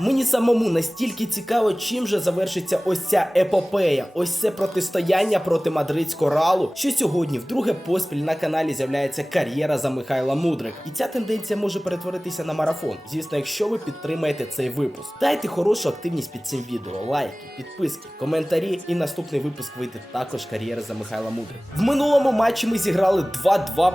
Мені самому настільки цікаво, чим же завершиться ось ця епопея, ось це протистояння проти мадридського ралу, що сьогодні вдруге поспіль на каналі з'являється кар'єра за Михайла Мудрика. І ця тенденція може перетворитися на марафон. Звісно, якщо ви підтримаєте цей випуск. Дайте хорошу активність під цим відео, лайки, підписки, коментарі. І наступний випуск вийде також кар'єра за Михайла Мудрика. В минулому матчі ми зіграли 2-2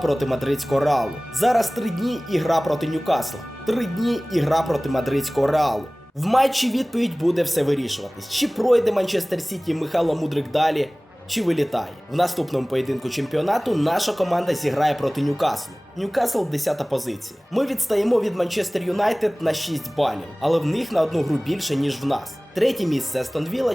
проти мадридського ралу. Зараз три дні і гра проти Ньюкасла. Три дні і гра проти мадридського реалу. В матчі відповідь буде все вирішуватись. Чи пройде Манчестер Сіті Михайло Мудрик далі, чи вилітає. В наступному поєдинку чемпіонату наша команда зіграє проти Ньюкаслу. Ньюкасл 10 позиція. Ми відстаємо від Манчестер Юнайтед на 6 балів, але в них на одну гру більше, ніж в нас. Третє місце Астон Вілла,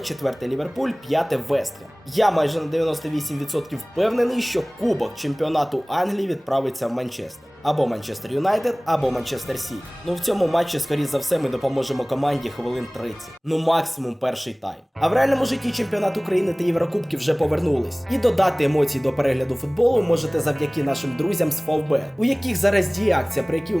четверте Ліверпуль, п'яте Вестхем. Я майже на 98% впевнений, що кубок чемпіонату Англії відправиться в Манчестер. Або Манчестер Юнайтед, або Манчестер Сіті. Ну в цьому матчі, скоріш за все, ми допоможемо команді хвилин 30. Ну максимум перший тайм. А в реальному житті чемпіонат України та Єврокубки вже повернулись. І додати емоцій до перегляду футболу можете завдяки нашим друзям з Favbet, у яких зараз діє акція, при якій ви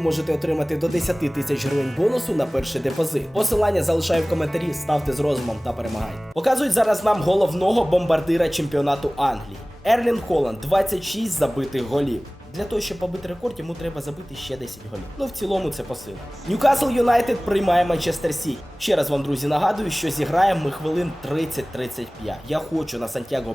можете отримати до 10 тисяч гривень бонусу на перший депозит. Посилання залишаю в коментарі, ставте з розумом та перемагайте. Показують зараз нам головного бомбардира чемпіонату Англії. Ерлін Холланд 26 забитих голів. Для того, щоб побити рекорд, йому треба забити ще 10 голів. Ну в цілому це посила. Ньюкасл Юнайтед приймає Манчестер Сіті. Ще раз вам, друзі, нагадую, що зіграємо ми хвилин 30-35. Я хочу на Сантьяго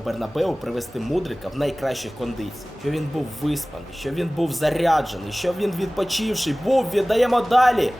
Бернабеу привести Мудрика в найкращих кондиціях. Щоб він був виспаний, щоб він був заряджений, щоб він відпочивший був. Віддаємо далі.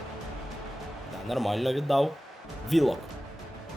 Да, нормально віддав. Вілок.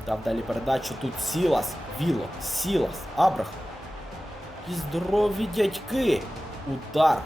Дав далі передачу тут Сілас. Вілок. Сілас. Абрахам. І здорові дядьки. Удар.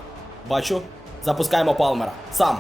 Бачу. Запускаємо Палмера. Сам.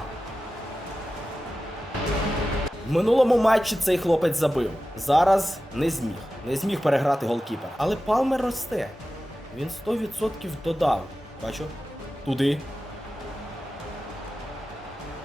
В минулому матчі цей хлопець забив. Зараз не зміг. Не зміг переграти голкіпер. Але Палмер росте. Він 100% додав. Бачу. Туди.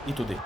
І туди.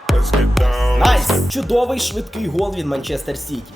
Найс! Чудовий швидкий гол від Манчестер Сіті.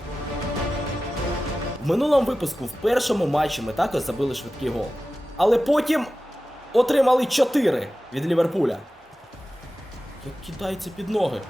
В минулому випуску в першому матчі ми також забили швидкий гол. Але потім отримали 4 від Ліверпуля. Як кидається під ноги.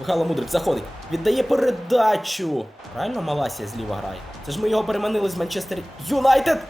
Михайло Мудрик заходить. Віддає передачу. Правильно Маласія зліва грає? Це ж ми його переманили з Манчестер Юнайтед.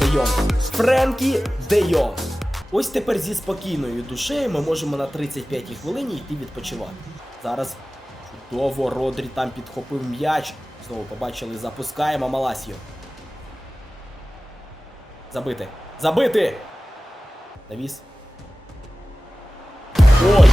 Де Йонг. Френкі Де Йонг. Ось тепер зі спокійною душею ми можемо на 35-й хвилині йти відпочивати. Зараз чудово Родрі там підхопив м'яч. Знову побачили, запускаємо Маласію. Забити. Забити! Навіс. Ой!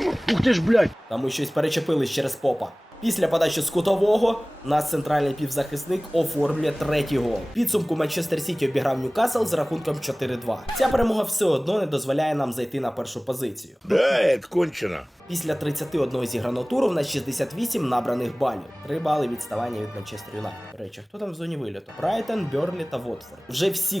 Ух ти ж, блядь! Там ми щось перечепились через попа. Після подачі з кутового наш центральний півзахисник оформлює третій гол. Підсумку Манчестер Сіті обіграв Ньюкасл з рахунком 4-2. Ця перемога все одно не дозволяє нам зайти на першу позицію. Да, это кончено. Після 31 зіграного туру в нас 68 набраних балів. 3 бали відставання від Манчестер Юнайтед. До речі, хто там в зоні вильоту? Брайтон, Берлі та Вотфорд. Вже всі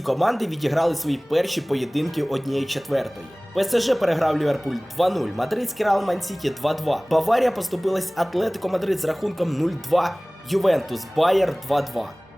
команди відіграли свої перші поєдинки однієї четвертої. ПСЖ переграв Ліверпуль 2-0, Мадридський Реал Мансіті 2-2. Баварія поступилась Атлетико Мадрид з рахунком 0-2, Ювентус Байер 2-2.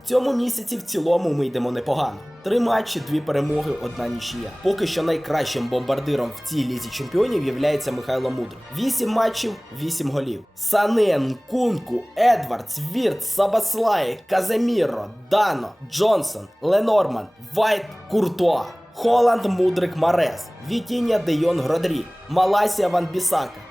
В цьому місяці в цілому ми йдемо непогано. Три матчі, дві перемоги, одна нічия. Поки що найкращим бомбардиром в цій лізі чемпіонів є Михайло Мудрик. Вісім матчів, вісім голів. Санен, Кунку, Едвардс, Вірт, Сабаслай, Каземіро, Дано, Джонсон, Ленорман, Вайт, Куртуа. Холанд, Мудрик, Марес, Вітіння, Де Йонг, Родрі, Маласія, Ван Бісака,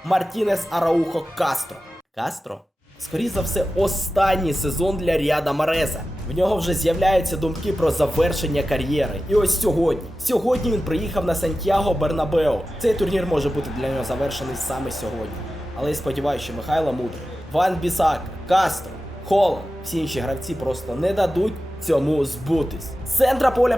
Мартінес, Араухо, Кастро. Кастро? Скоріше за все, останній сезон для Ріада Мареса. В нього вже з'являються думки про завершення кар'єри. І ось сьогодні. Сьогодні він приїхав на Сантьяго Бернабео. Цей турнір може бути для нього завершений саме сьогодні. Але я сподіваюся, що Михайло Мудрик, Ван Бісака, Кастро, Холланд, всі інші гравці просто не дадуть цьому збутись. З центра поля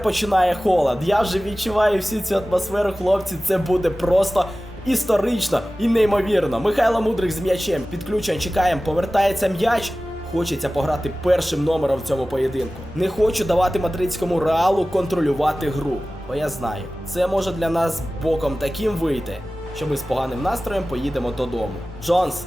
починає Холланд. Я вже відчуваю всю цю атмосферу, хлопці. Це буде просто історично і неймовірно. Михайло Мудрик з м'ячем. Підключення чекаємо, повертається м'яч. Хочеться пограти першим номером в цьому поєдинку. Не хочу давати мадридському реалу контролювати гру. Бо я знаю, це може для нас боком таким вийти, що ми з поганим настроєм поїдемо додому. Джонс.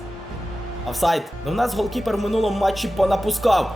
Офсайд. Ну в нас голкіпер в минулому матчі понапускав.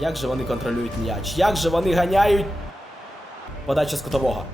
Як же вони контролюють м'яч? Як же вони ганяють? Подача з кутового.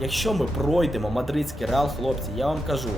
Якщо ми пройдемо мадридський реал, хлопці, я вам кажу.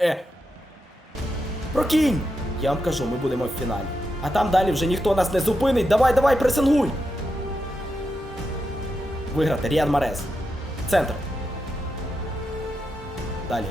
Е. Прокинь! Я вам кажу, ми будемо в фіналі. А там далі вже ніхто нас не зупинить. Давай, давай, пресингуй! Виграти, Ріан Марез. Центр. Далі.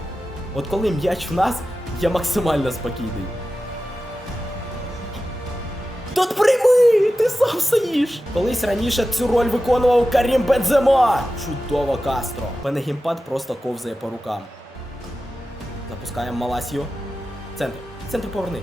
От коли м'яч в нас, я максимально спокійний. Тут прийми! Ти сам стоїш! Колись раніше цю роль виконував Карім Бензема! Чудово, Кастро! Мене геймпад просто ковзає по рукам. Запускаємо Маласію. Центр. Центр поверни.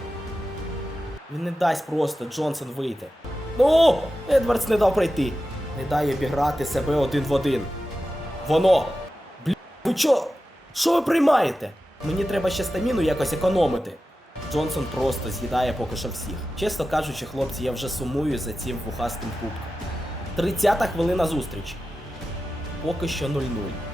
Він не дасть просто Джонсон вийти. Ну! Едвардс не дав пройти. Не дай обіграти себе один в один. Воно! Бля, ви чо? Що ви приймаєте? Мені треба ще стаміну якось економити. Джонсон просто з'їдає поки що всіх. Чесно кажучи, хлопці, я вже сумую за цим вухастим кубком. 30-та хвилина зустрічі. Поки що 0-0.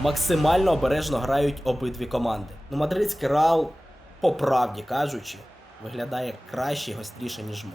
Максимально обережно грають обидві команди. Ну, мадридський Реал, по правді кажучи, виглядає краще і гостріше, ніж ми.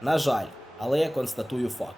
На жаль, але я констатую факт.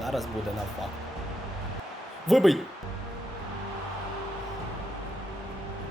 Зараз буде на факт. Вибий!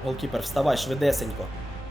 Голкіпер, вставай швидесенько.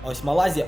А ось Малазія.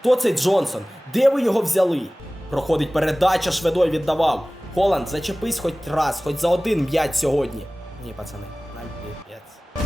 Хто цей Джонсон? Де ви його взяли? Проходить передача, шведой віддавав. Холланд, зачепись хоч раз, хоч за один м'яч сьогодні. Ні, пацани, нам піпець.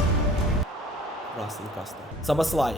Красний кастом. Сабаслає.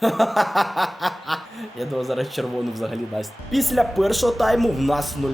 Я думаю, зараз червону взагалі дасть. Після першого тайму в нас 0-0.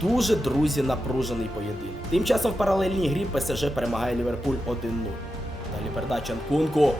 Дуже, друзі, напружений поєдинок. Тим часом в паралельній грі ПСЖ перемагає Ліверпуль 1-0. Далі передача Нкунку.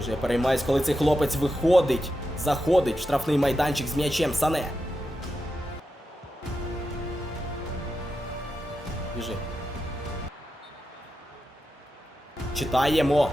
Уже я переймаюсь, коли цей хлопець виходить, заходить в штрафний майданчик з м'ячем Сане. Біжи. Читаємо.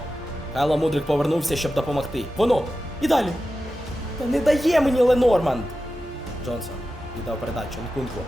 Кайло Мудрик повернувся, щоб допомогти. Воно! І далі. Та не дає мені Ленорманд. Джонсон віддав передачу Нкунку.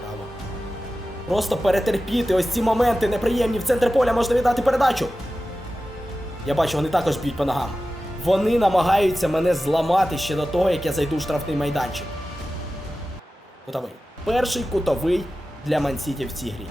Браво. Просто перетерпіти ось ці моменти неприємні в центр поля можна віддати передачу. Я бачу, вони також б'ють по ногам. Вони намагаються мене зламати ще до того, як я зайду в штрафний майданчик. Кутовий. Перший кутовий для Мансіті в цій грі.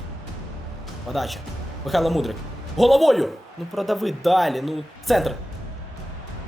Подача. Михайло Мудрик. Головою! Ну продави далі, ну. Центр.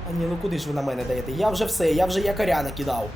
А ні, ну куди ж ви на мене даєте? Я вже все, я вже якоря накидав.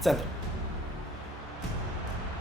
Центр.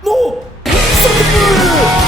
Ну!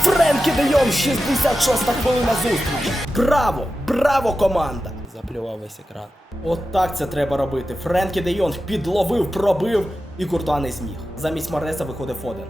Френкі де Йонг, 66 хвилина зустріч. Браво! Браво, команда! Заплював весь екран. От так це треба робити. Френкі де Йонг підловив, пробив і Куртуа не зміг. Замість Мореса виходить Фоден.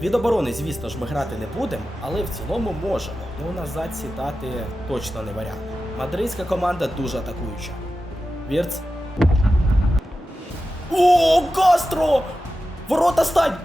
Від оборони, звісно ж, ми грати не будемо, але в цілому можемо. Ну назад сідати точно не варіант. Мадридська команда дуже атакуюча. Вірц. О, Кастро! Ворота стань!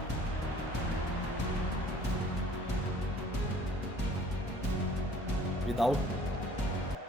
Віддав.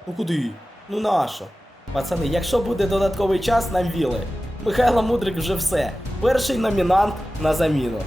Ну куди? Ну нащо? Пацани, якщо буде додатковий час, нам віли. Михайло Мудрик вже все. Перший номінант на заміну.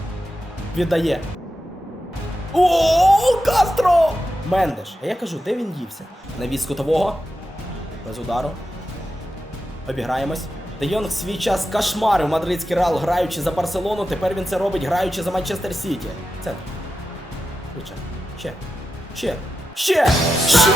Віддає. О, Кастро! Мендеш. А я кажу, де він дівся? Навіс кутового. Без удару. Обіграємось. Де Йонг свій час кошмарив мадридський Реал, граючи за Барселону. Тепер він це робить, граючи за Манчестер Сіті. Центр. Швидше. Ще. Ще. Ще! Ще!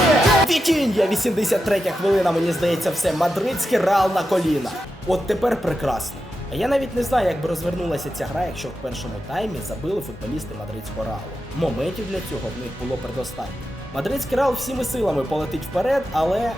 Вітіння! 83 хвилина, мені здається, все. Мадридський Реал на коліна. От тепер прекрасно. А я навіть не знаю, як би розвернулася ця гра, якщо в першому таймі забили футболісти мадридського Реалу. Моментів для цього в них було предостатньо. Мадридський Реал всіми силами полетить вперед, але.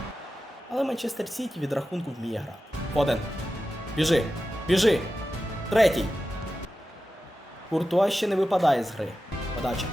Але Манчестер Сіті від рахунку вміє грати. Фоден. Біжи. Біжи. Третій. Куртуа ще не випадає з гри. Подача.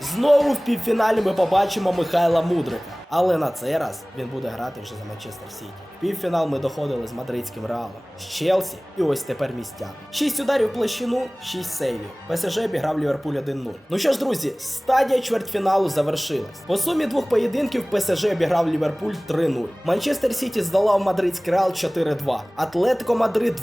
Знову в півфіналі ми побачимо Михайла Мудрика. Але на цей раз він буде грати вже за Манчестер Сіті. В півфінал ми доходили з мадридським реалом, з Челсі і ось тепер містян. 6 ударів площину, 6 сейвів. ПСЖ обіграв Ліверпуль 1-0. Ну що ж, друзі, стадія чвертьфіналу завершилась. По сумі двох поєдинків ПСЖ обіграв Ліверпуль 3-0. Манчестер Сіті здолав мадридський реал 4-2. Атлетико Мадрид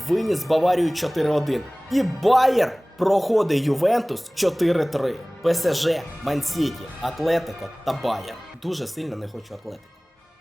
виніс Баварію 4-1. І Байер проходить Ювентус 4-3. ПСЖ, Мансіті, Атлетико та Байер. Дуже сильно не хочу Атлетико.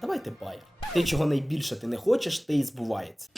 Давайте Байер. Те, чого найбільше ти не хочеш, те і збувається.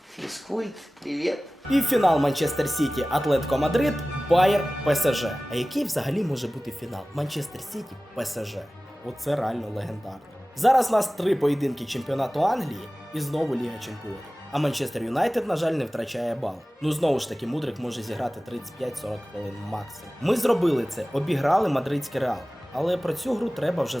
Физкульт, привет. Півфінал Манчестер Сіті, Атлетико Мадрид, Байер ПСЖ. А який взагалі може бути фінал? Манчестер Сіті ПСЖ. Оце реально легендарно. Зараз у нас три поєдинки чемпіонату Англії і знову Ліга Чемпіонів. А Манчестер Юнайтед, на жаль, не втрачає бал. Ну знову ж таки, Мудрик може зіграти 35-40 хвилин максимум. Ми зробили це, обіграли мадридський реал. Але про цю гру треба вже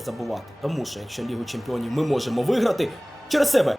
забувати. Тому що якщо Лігу Чемпіонів ми можемо виграти через себе.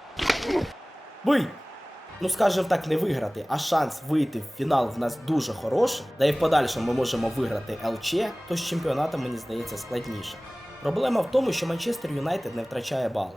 Бий! Ну, скажімо так, не виграти, а шанс вийти в фінал в нас дуже хороший, да і в подальшому ми можемо виграти ЛЧ, то з чемпіонатом, мені здається, складніше. Проблема в тому, що Манчестер Юнайтед не втрачає бали.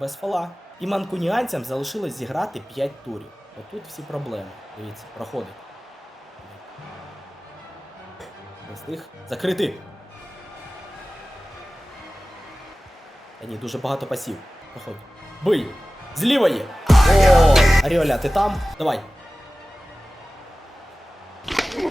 Без фола. І манкуніанцям залишилось зіграти 5 турів. Отут всі проблеми. Дивіться, проходить. Встиг. Закрити! Та ні, дуже багато пасів. Проходь. Бий! Зліва є! О! Аріоля, ти там? Давай.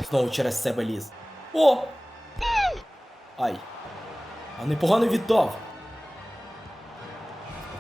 Знову через себе ліз. О! Ай. А непогано віддав.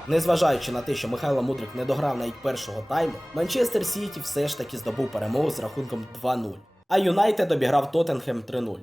Незважаючи на те, що Михайло Мудрик не дограв навіть першого тайму, Манчестер Сіті все ж таки здобув перемогу з рахунком 2-0. А Юнайтед обіграв Тоттенхем 3-0.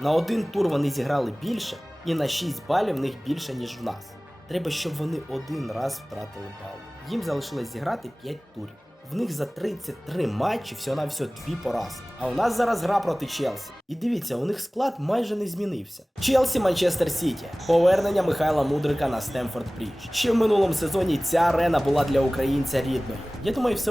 На один тур вони зіграли більше, і на 6 балів в них більше, ніж в нас. Треба, щоб вони один раз втратили бал. Їм залишилось зіграти 5 турів. В них за 33 матчі всього на всього дві поразки. А у нас зараз гра проти Челсі. І дивіться, у них склад майже не змінився. Челсі Манчестер Сіті. Повернення Михайла Мудрика на Стемфорд Брідж. Ще в минулому сезоні ця арена була для українця рідною. Я думаю, все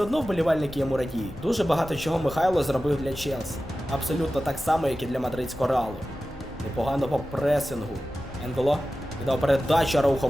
одно вболівальники йому радіють. Дуже багато чого Михайло зробив для Челсі. Абсолютно так само, як і для мадридського Реалу. Непогано по пресингу. Енголо віддав передачу, а Раухо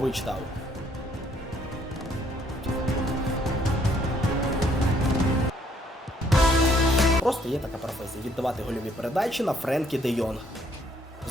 Просто є така професія віддавати гольові передачі на Френкі де Йонг.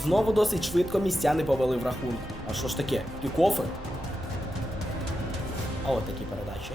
Знову досить швидко містяни повели в рахунку. А що ж таке? Пікофи? А от такі передачі.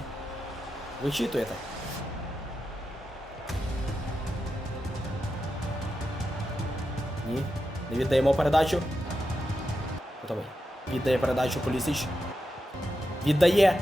Вичитуєте? Ні. Не віддаємо передачу. Готовий. Віддає передачу Полісіч. Віддає.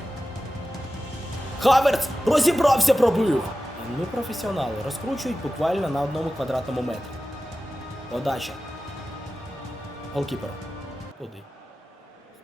Хаверц! Розібрався, пробив! Ну, професіонали розкручують буквально на одному квадратному метрі. Подача. Голкіпер. Туди.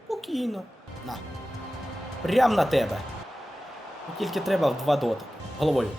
Спокійно. На. Прям на тебе. Ну, Тільки треба в два дотики. Головою.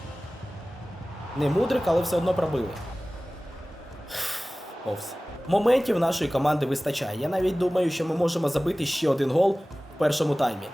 Не мудрик, але все одно пробили. Повз. Моментів нашої команди вистачає. Я навіть думаю, що ми можемо забити ще один гол в першому таймі.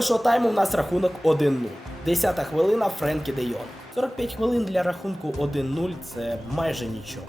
Першого тайму в нас рахунок 1-0. Десята хвилина Френкі де Йонг. 45 хвилин для рахунку 1-0 це майже нічого.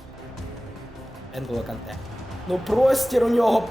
Енголо Канте. Ну простір у нього.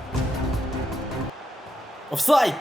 Офсайд!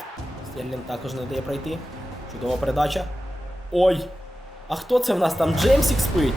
Стерлінг також не дає пройти. Чудова передача. Ой! А хто це в нас там? Джеймсік спить?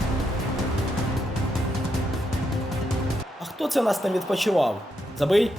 А хто це в нас там відпочивав? Забий.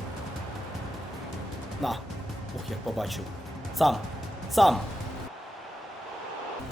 На. Ух, як побачив. Сам. Сам.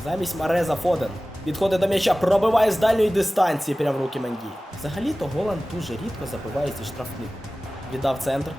Замість Мареза Фоден. Підходить до м'яча, пробиває з дальньої дистанції прямо в руки Менді. Взагалі-то Голланд дуже рідко забиває зі штрафних. Віддав центр.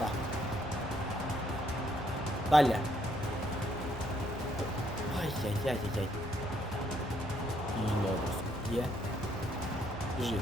На. Далі. Ай-яй-яй-яй-яй. І ногу. Є. Біжи.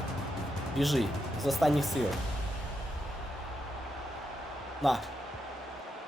Біжи. З останніх сил. На.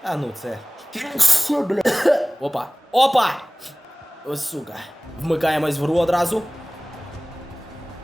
А ну це. Опа. Опа! Ось сука. Вмикаємось в гру одразу.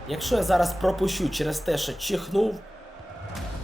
Якщо я зараз пропущу через те, що чихнув,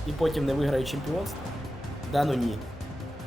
і потім не виграю чемпіонство. Да ну ні.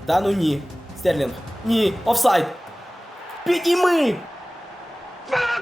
Да ну ні. Стерлінг. Ні. Офсайд. Підійми!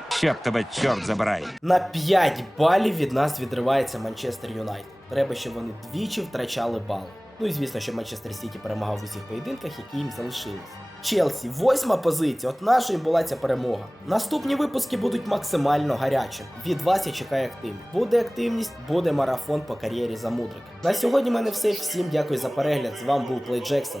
Щоб тебе чорт забирай. На 5 балів від нас відривається Манчестер Юнайтед. Треба, щоб вони двічі втрачали бал. Ну і звісно, що Манчестер Сіті перемагав в усіх поєдинках, які їм залишились. Челсі, восьма позиція. От нашою була ця перемога. Наступні випуски будуть максимально гарячі. Від вас я чекаю активність. Буде активність, буде марафон по кар'єрі за мудрика. На сьогодні в мене все. Всім дякую за перегляд. З вами був Плей Джексон.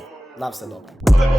На все добре. Тебе.